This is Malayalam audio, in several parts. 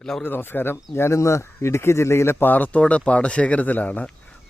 എല്ലാവർക്കും നമസ്കാരം. ഞാനിന്ന് ഇടുക്കി ജില്ലയിലെ പാറത്തോട് പാടശേഖരത്തിലാണ്.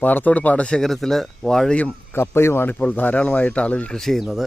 പാറത്തോട് പാടശേഖരത്തിൽ വാഴയും കപ്പയുമാണ് ഇപ്പോൾ ധാരാളമായിട്ട് ആളുകൾ കൃഷി ചെയ്യുന്നത്.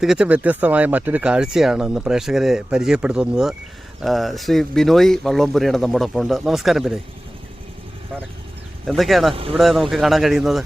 തികച്ചും വ്യത്യസ്തമായ മറ്റൊരു കാഴ്ചയാണ് ഇന്ന് പ്രേക്ഷകരെ പരിചയപ്പെടുത്തുന്നത്. ശ്രീ ബിനോയ് വള്ളോമ്പുരിയാണ് നമ്മുടെ ഒപ്പം ഉണ്ട്. നമസ്കാരം ബിനോയ്. എന്തൊക്കെയാണ് ഇവിടെ നമുക്ക് കാണാൻ കഴിയുന്നത്?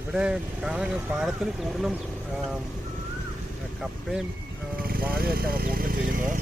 ഇവിടെ കാണാൻ പാടത്തിന് കൂടുതലും കപ്പയും വാഴയൊക്കെയാണ് കൂടുതലും ചെയ്യുന്നത്.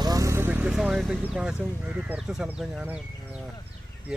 അപ്പോൾ നമുക്ക് വ്യത്യസ്തമായിട്ട് ഈ പ്രാവശ്യം ഒരു കുറച്ച് സ്ഥലത്ത് ഞാൻ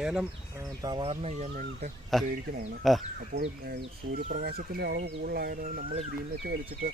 ഏലം തവാറിന് ചെയ്യാൻ വേണ്ടിയിട്ട് ഉപയോഗിക്കുന്നതാണ് അപ്പോൾ സൂര്യപ്രകാശത്തിന്റെ അളവ് കൂടുതലായതുകൊണ്ട് നമ്മൾ ഗ്രീൻ നെറ്റ് വലിച്ചിട്ട്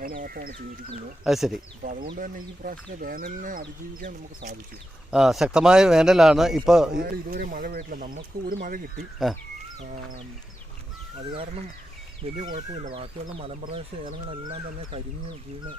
അതിനകത്താണ് ചെയ്തിരിക്കുന്നത്. അത് ശരി. അപ്പോൾ അതുകൊണ്ട് തന്നെ ഈ പ്രാവശ്യത്തെ വേനലിനെ അതിജീവിക്കാൻ നമുക്ക് സാധിച്ചു. ശക്തമായ വേനലാണ് ഇപ്പോൾ ഇതുവരെ മഴ പെയ്തിട്ടില്ല. നമുക്ക് ഒരു മഴ കിട്ടി. അത് കാരണം വലിയ കുഴപ്പമില്ല. ബാക്കിയുള്ള മലമ്പ്രദേശ ഏലങ്ങളെല്ലാം തന്നെ കരിഞ്ഞ് വീണ്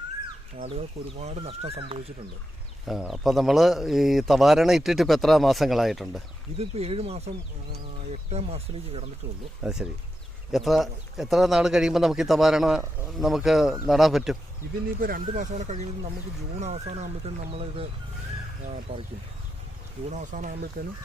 ആളുകൾക്ക് ഒരുപാട് നഷ്ടം സംഭവിച്ചിട്ടുണ്ട്. അപ്പോൾ നമ്മൾ ഈ തവാരണ ഇട്ടിട്ട് ഇപ്പോൾ എത്ര മാസങ്ങളായിട്ടുണ്ട്? ഇതിപ്പോൾ ഏഴ് മാസം എട്ടാം മാസത്തിലേക്ക് കിടന്നിട്ടുള്ളൂ. അത് ശരി. എത്ര എത്ര നാൾ കഴിയുമ്പോൾ നമുക്ക് ഈ തവാരണ നമുക്ക് നടാൻ പറ്റും? ഇതിനിപ്പോൾ രണ്ട് മാസം കൂടെ കഴിയുമ്പോൾ നമുക്ക് ജൂൺ അവസാനം ആകുമ്പോഴത്തേനും നമ്മളിത് ഇത് പറിക്കും. ജൂൺ അവസാനം ആകുമ്പോഴത്തേനും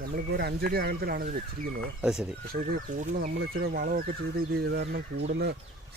നമ്മളിപ്പോൾ ഒരു അഞ്ചടി അകലത്തിലാണ് ഇത് വെച്ചിരിക്കുന്നത്. അത് ശരി. പക്ഷേ ഇത് കൂടുതൽ നമ്മൾ ഇച്ചിരി വളമൊക്കെ ചെയ്ത് ഇത് കാരണം കൂടുതൽ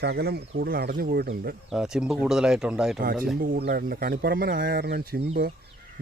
ശകലം കൂടുതൽ അടഞ്ഞു പോയിട്ടുണ്ട്. ചിമ്പ് കൂടുതലായിട്ടുണ്ടായിട്ടുണ്ട് ഉണ്ടായിട്ടുണ്ട് ചിമ്പ് കൂടുതലായിട്ടുണ്ട്. കണിപ്പറമ്പനായ കാരണം ചിമ്പ്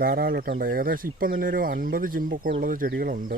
ധാരാളമായിട്ടുണ്ട് ഏകദേശം ഇപ്പം തന്നെ ഒരു അൻപത് ചിമ്പൊക്കെ ഉള്ളത് ചെടികളുണ്ട്.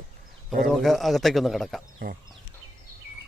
അപ്പോൾ നമുക്ക് അകത്തേക്കൊന്ന് കിടക്കാം.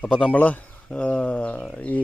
അപ്പോൾ നമ്മൾ ഈ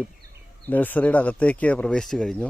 നഴ്സറിയുടെ അകത്തേക്ക് പ്രവേശിച്ചു കഴിഞ്ഞു.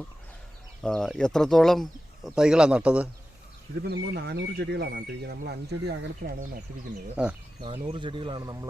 എത്രത്തോളം തൈകളാണ് നട്ടത്? ഇതിപ്പോൾ നമ്മൾ നാനൂറ് ചെടികളാണ് നട്ടിരിക്കുന്നത്. നമ്മൾ അഞ്ചടി അകലത്തിലാണ് നട്ടിരിക്കുന്നത്. നാനൂറ് ചെടികളാണ് നമ്മൾ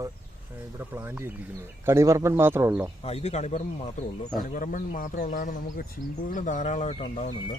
ഇവിടെ പ്ലാന്റ് ചെയ്തിരിക്കുന്നത്. കണിപറമ്പൻ മാത്രമേ ഉള്ളൂ ആ ഇത് കണിപറമ്പൻ മാത്രമേ ഉള്ളൂ കണിപ്പറമ്പൻ മാത്രമുള്ളതാണ് നമുക്ക് ചിമ്പുകൾ ധാരാളമായിട്ട് ഉണ്ടാവുന്നുണ്ട്.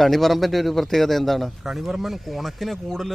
കണിപറമ്പന്റെ ഒരു പ്രത്യേകത എന്താണ്? കണിപറമ്പൻ ഉണക്കിനെ കൂടുതൽ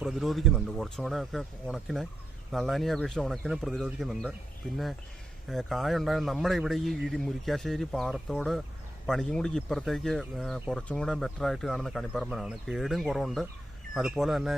പ്രതിരോധിക്കുന്നുണ്ട്. കുറച്ചും കൂടെ ഒക്കെ ഉണക്കിനെ നള്ളാനിയെ അപേക്ഷിച്ച് ഉണക്കിനെ പ്രതിരോധിക്കുന്നുണ്ട്. പിന്നെ കായുണ്ടായ നമ്മുടെ ഇവിടെ ഈ ഇടി മുരിക്കാശ്ശേരി പാറത്തോട് പണിക്കുംകുടിക്ക് ഇപ്പുറത്തേക്ക് കുറച്ചും കൂടെ ബെറ്റർ ആയിട്ട് കാണുന്ന കണിപ്പറമ്പനാണ് കേടും കുറവുണ്ട്. അതുപോലെ തന്നെ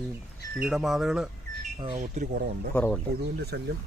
ഈ കീടബാധകൾ ഒത്തിരി കുറവുണ്ട്. കുറവുണ്ട്. പുഴുവിന്റെ ശല്യം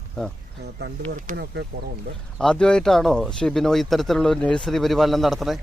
തണ്ട് ആ, കുറവുണ്ട്. ആദ്യമായിട്ടാണോ ശ്രീ ബിനോ ഇത്തരത്തിലുള്ള ഒരു നഴ്സറി പരിപാലനം നടത്തണേ?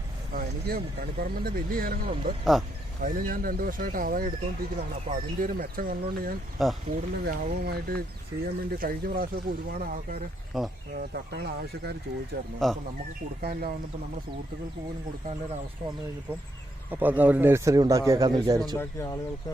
എനിക്ക് കണിപ്പറമ്പിന്റെ വലിയ ഏലങ്ങളുണ്ട് അതിൽ ഞാൻ രണ്ടു വർഷമായിട്ട് ആദായം എടുത്തോണ്ടിരിക്കുന്നതാണ് അപ്പോൾ അതിന്റെ ഒരു മെച്ചം കണ്ടുകൊണ്ട് ഞാൻ കൂടുതൽ വ്യാപകമായിട്ട് ചെയ്യാൻ വേണ്ടി കഴിഞ്ഞ പ്രാവശ്യമൊക്കെ ഒരുപാട് ആൾക്കാർ ആ. തട്ടാനുള്ള ആവശ്യക്കാർ ചോദിച്ചായിരുന്നു. അപ്പൊ നമുക്ക് കൊടുക്കാനില്ല വന്നപ്പോൾ നമ്മുടെ സുഹൃത്തുക്കൾക്ക് പോലും കൊടുക്കാനുള്ള ഒരു അവസ്ഥ വന്നു കഴിഞ്ഞപ്പോൾ അപ്പൊ നഴ്സറി ഉണ്ടാക്കിയേക്കാന്ന് വിചാരിച്ചു. ആളുകൾക്ക്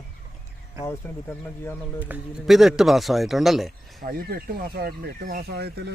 ആവശ്യത്തിന് വിതരണം ചെയ്യാന്നുള്ള രീതിയിൽ ഇപ്പം ഇത് എട്ട് മാസമായിട്ടുണ്ടല്ലേ? ഇതിപ്പോൾ എട്ട് മാസമായിട്ടുണ്ട്. എട്ട് മാസമായത്തിൽ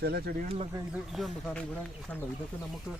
ചില ചെടികളിലൊക്കെ ഇത് ഇതുണ്ട് സാറേ ഇവിടെ കണ്ടോ? ഇതൊക്കെ നമുക്ക്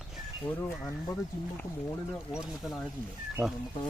ഒരു അൻപത് ചിമ്പക്ക് മുകളിൽ ഓർമ്മത്തിലായിട്ടുണ്ട് നമുക്ക്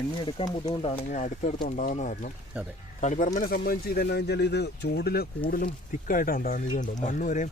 എണ്ണി എടുക്കാൻ ബുദ്ധിമുട്ടാണ്. ഇനി അടുത്തടുത്ത് ഉണ്ടാകുന്ന കാരണം. അതെ. കണിപ്പറമ്പിനെ സംബന്ധിച്ച് ഇതെല്ലാം വെച്ചാൽ ഇത് ചൂടിൽ കൂടുതലും തിക്കായിട്ടാണ് ഉണ്ടാകുന്നത്. ഇതുകൊണ്ട് മണ്ണ് വരെ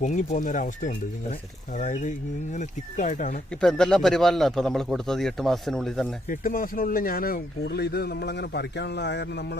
പൊങ്ങിപ്പോകുന്ന ഒരു അവസ്ഥയുണ്ട് ഇതിങ്ങനെ അതായത് ഇങ്ങനെ തിക്കായിട്ടാണ് ഇപ്പൊ എന്തെല്ലാം പരിപാലനം ഇപ്പൊ നമ്മൾ കൊടുത്തത് എട്ട് മാസത്തിനുള്ളിൽ തന്നെ? എട്ട് മാസത്തിനുള്ളിൽ ഞാൻ കൂടുതൽ ഇത് നമ്മളങ്ങനെ പറിക്കാനുള്ള ആയാലും നമ്മൾ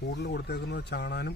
കൂടുതൽ കൊടുത്തേക്കുന്നത് ചാണാനും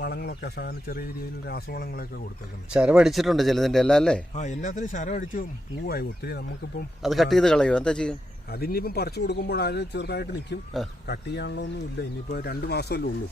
വളങ്ങളൊക്കെ സാധാരണ ചെറിയ രീതിയിൽ രാസവളങ്ങളൊക്കെ കൊടുത്തേക്കുന്നത് ശരവടിച്ചിട്ടുണ്ട് ചിലതിന്റെ എല്ലാം അല്ലേ? ആ എല്ലാത്തിനും ശരം അടിച്ച് പൂവായി. ഒത്തിരി നമുക്കിപ്പം അത് കട്ട് ചെയ്ത് കളയോ എന്താ ചെയ്യും? അതിനിപ്പം പറിച്ചു കൊടുക്കുമ്പോൾ അത് ചെറുതായിട്ട് നിൽക്കും. കട്ട് ചെയ്യാനുള്ളതൊന്നും ഇല്ല. ഇനിയിപ്പോൾ രണ്ട് മാസമല്ലേ ഉള്ളൂ.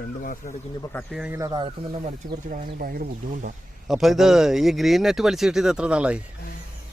രണ്ട് മാസം ഇടയ്ക്ക് ഇനിയിപ്പോൾ കട്ട് ചെയ്യണമെങ്കിൽ അത് അകത്തുനിന്നെല്ലാം വലിച്ചു പറിച്ച് കളയാണെങ്കിൽ ഭയങ്കര ബുദ്ധിമുട്ടാണ് അപ്പോൾ ഇത് ഈ ഗ്രീൻ നെറ്റ് വലിച്ചു കിട്ടിയത് എത്ര നാളായി?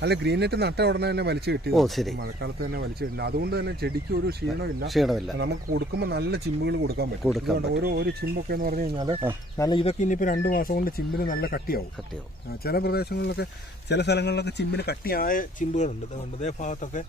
അല്ല ഗ്രീൻ നെറ്റ് നട്ട ഉടനെ തന്നെ വലിച്ചു ഓ ശരി. മഴക്കാലത്ത് തന്നെ വലിച്ചു കിട്ടില്ല. അതുകൊണ്ട് തന്നെ ചെടിക്ക് ഒരു ക്ഷീണമില്ല. ക്ഷീണമില്ല. നമുക്ക് കൊടുക്കുമ്പോൾ നല്ല ചിമ്പുകൾ കൊടുക്കാൻ പറ്റും. ഓരോ ഒരു ചിമ്പൊക്കെ എന്ന് പറഞ്ഞു കഴിഞ്ഞാൽ നല്ല ഇതൊക്കെ ഇനിയിപ്പോൾ രണ്ട് മാസം കൊണ്ട് ചിമ്പിന് നല്ല കട്ടിയാവും. കട്ടിയാവും. ചില പ്രദേശങ്ങളിലൊക്കെ ചില സ്ഥലങ്ങളിലൊക്കെ ചിമ്പിന് കട്ടിയായ ചിമ്പുകളുണ്ട്. ഇതേ ഭാഗത്തൊക്കെ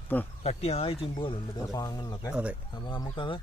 കട്ടിയായ ചിമ്പുകളുണ്ട് ഇതേ ഭാഗങ്ങളിലൊക്കെ. അതെ. അപ്പോൾ നമുക്കത്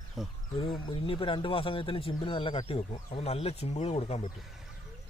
ഒരു ഇനിയിപ്പോൾ രണ്ട് മാസം കഴിഞ്ഞാൽ ചിമ്പിന് നല്ല കട്ടി വെക്കും അപ്പോൾ നല്ല ചിമ്പുകൾ കൊടുക്കാൻ പറ്റും.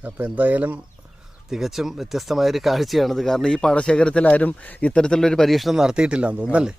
അപ്പോൾ എന്തായാലും തികച്ചും വ്യത്യസ്തമായൊരു കാഴ്ചയാണത്. കാരണം ഈ പാടശേഖരത്തിൽ ആരും ഇത്തരത്തിലുള്ളൊരു പരീക്ഷണം നടത്തിയിട്ടില്ല എന്ന് തോന്നുന്നല്ലേ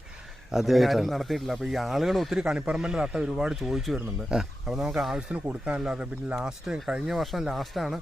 ആദ്യമായിട്ടാണ്. നടത്തിയിട്ടില്ല. അപ്പോൾ ഈ ആളുകൾ ഒത്തിരി കണിപ്പറമ്പന്റെ തട്ട ഒരുപാട് ചോദിച്ചു വരുന്നുണ്ട്. അപ്പോൾ നമുക്ക് ആവശ്യത്തിന് കൊടുക്കാനില്ലാതെ പിന്നെ ലാസ്റ്റ് കഴിഞ്ഞ വർഷം ലാസ്റ്റാണ്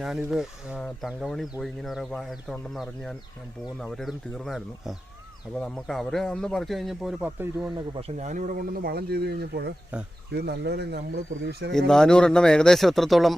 ഞാനിത് തങ്കമണി പോയി ഇങ്ങനെ ഒരു അടുത്തുണ്ടെന്ന് അറിഞ്ഞ് ഞാൻ പോകുന്ന അവരുടെ അടുത്ത് തീർന്നായിരുന്നു. അപ്പോൾ നമുക്ക് അവർ അന്ന് പറിച്ചു കഴിഞ്ഞപ്പോൾ ഒരു പത്ത് ഇരുപതെണ്ണൊക്കെ പക്ഷെ ഞാനിവിടെ കൊണ്ടുവന്ന് വളം ചെയ്ത് കഴിഞ്ഞപ്പോൾ ഇത് നല്ലപോലെ നമ്മൾ പ്രതീക്ഷിച്ച നാനൂറെണ്ണം ഏകദേശം എത്രത്തോളം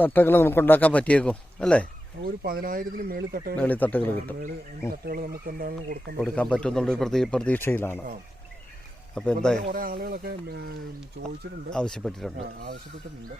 തട്ടകൾ നമുക്ക് ഉണ്ടാക്കാൻ പറ്റിയേക്കും അല്ലേ? ഒരു പതിനായിരത്തിന് മേളി തട്ടകൾ മേളി തട്ടകൾ കിട്ടും. മേളിൽ നമുക്ക് എന്താണെങ്കിലും കൊടുക്കാൻ പറ്റും കൊടുക്കാൻ പറ്റുമെന്നുള്ളൊരു പ്രതീ പ്രതീക്ഷയിലാണ്. അപ്പൊ അപ്പോൾ എന്താ കുറേ ആളുകളൊക്കെ ചോദിച്ചിട്ടുണ്ട്. ആവശ്യപ്പെട്ടിട്ടുണ്ട്. ആവശ്യപ്പെട്ടിട്ടുണ്ട്.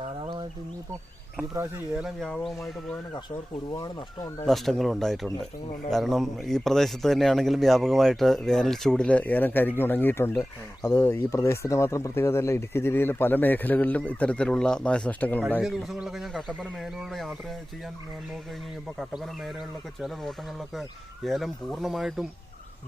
ധാരാളമായിട്ട് ഇനിയിപ്പോൾ ഈ പ്രാവശ്യം ഏലം വ്യാപകമായിട്ട് പോയതിന് കർഷകർക്ക് ഒരുപാട് നഷ്ടം നഷ്ടങ്ങൾ ഉണ്ടായിട്ടുണ്ട് കാരണം ഈ പ്രദേശത്ത് തന്നെയാണെങ്കിലും വ്യാപകമായിട്ട് വേനൽ ചൂടിൽ ഏലം കരിഞ്ഞുണങ്ങിയിട്ടുണ്ട് അത് ഈ പ്രദേശത്തിന്റെ മാത്രം പ്രത്യേകതയല്ല ഇടുക്കി ജില്ലയിലെ പല മേഖലകളിലും ഇത്തരത്തിലുള്ള നാശനഷ്ടങ്ങൾ ഉണ്ടായിട്ടുണ്ട് ദിവസങ്ങളിലൊക്കെ ഞാൻ കട്ടപ്പന മേഖലകളിലൂടെ യാത്ര ചെയ്യാൻ നോക്കി കഴിഞ്ഞ് കഴിഞ്ഞപ്പോൾ കട്ടപ്പന മേഖലകളിലൊക്കെ ചില തോട്ടങ്ങളിലൊക്കെ ഏലം പൂർണമായിട്ടും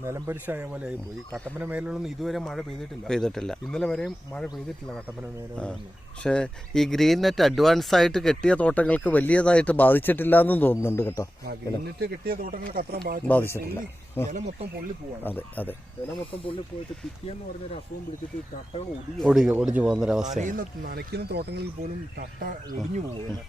നിലംപരിശായ പോലെ ആയിപ്പോയി. കട്ടപ്പന മേലൊന്നും ഇതുവരെ മഴ പെയ്തിട്ടില്ല. പെയ്തിട്ടില്ല. ഇന്നലെ വരെയും മഴ പെയ്തിട്ടില്ല കട്ടപ്പന മേഖലകളിലൊന്നും പക്ഷേ ഈ ഗ്രീൻ നെറ്റ് അഡ്വാൻസ് ആയിട്ട് കെട്ടിയ തോട്ടങ്ങൾക്ക് വലിയതായിട്ട് ബാധിച്ചിട്ടില്ല എന്നും തോന്നുന്നുണ്ട് കേട്ടോ. ആ കെട്ടിയ കിട്ടിയ തോട്ടങ്ങൾക്ക് അത്ര ബാധിച്ചിട്ടില്ല. ഇല മൊത്തം പൊള്ളി പോവാണ്. അതെ അതെ. ഇല മൊത്തം പൊള്ളി പോയിട്ട് പിക്കിയെന്ന് പറഞ്ഞൊരു അസുഖം പിടിച്ചിട്ട് തട്ടകൾ ഒടിയും ഒടിഞ്ഞു ഒടിഞ്ഞു പോകുന്നൊരവസ്ഥയാണ്. നനയുന്ന നനയ്ക്കുന്ന തോട്ടങ്ങളിൽ പോലും തട്ട ഒടിഞ്ഞു പോകുന്ന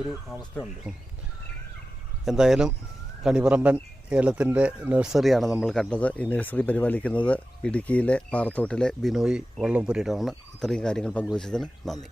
ഒരു അവസ്ഥയുണ്ട്. എന്തായാലും കണിപറമ്പൻ ഏലത്തിന്റെ നഴ്സറിയാണ് നമ്മൾ കണ്ടത്. ഈ നഴ്സറി പരിപാലിക്കുന്നത് ഇടുക്കിയിലെ പാറത്തോട്ടിലെ ബിനോയ് വള്ളംപുരയിടമാണ് ഇത്രയും കാര്യങ്ങൾ പങ്കുവച്ചതിന് നന്ദി.